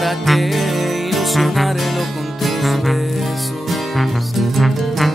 ¿Para qué ilusionarlo con tus besos?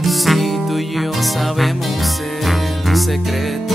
Si tú y yo sabemos el secreto.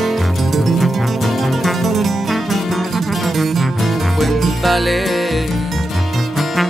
Cuéntale,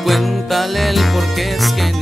cuéntale el por qué es que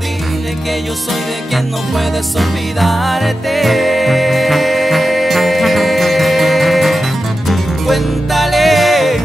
dile que yo soy de quien no puedes olvidarte. Cuéntale,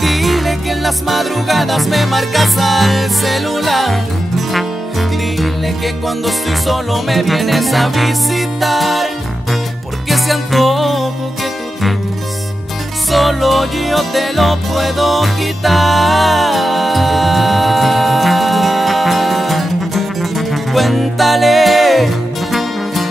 dile que en las madrugadas me marcas al celular. Dile que cuando estoy solo me vienes a visitar. Porque ese antojo que tú tienes, solo yo te lo puedo quitar.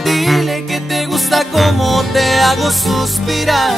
Dile que te gusta como te hago suspirar.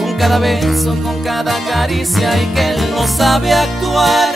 Con cada beso, con cada caricia y que él no sabe actuar.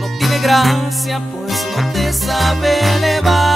No tiene gracia, pues no te sabe elevar.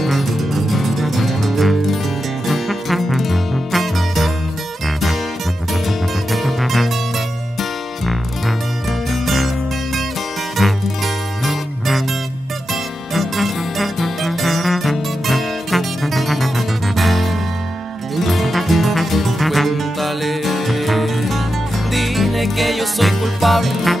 Que yo soy culpable, dile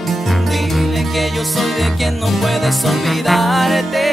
que yo soy de quien no puedes olvidarte.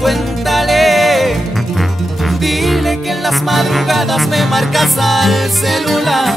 Cuéntale, dile que en las madrugadas me marcas al celular.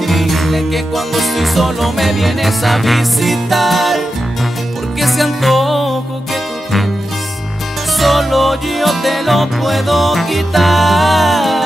Dile que cuando estoy solo me vienes a visitar, porque ese antojo que tú tienes solo yo te lo puedo quitar.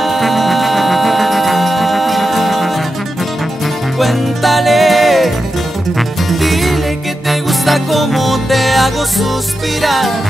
Te hago suspirar.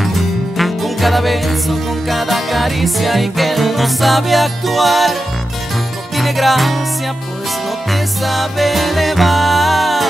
Con cada beso, con cada caricia y que él no sabe actuar. No tiene gracia, pues no te sabe elevar.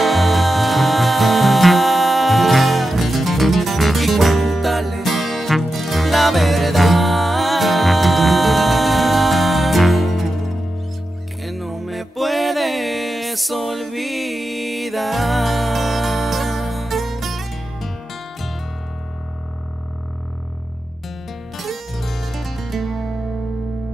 Y cuéntale la verdad que no me puedes olvidar.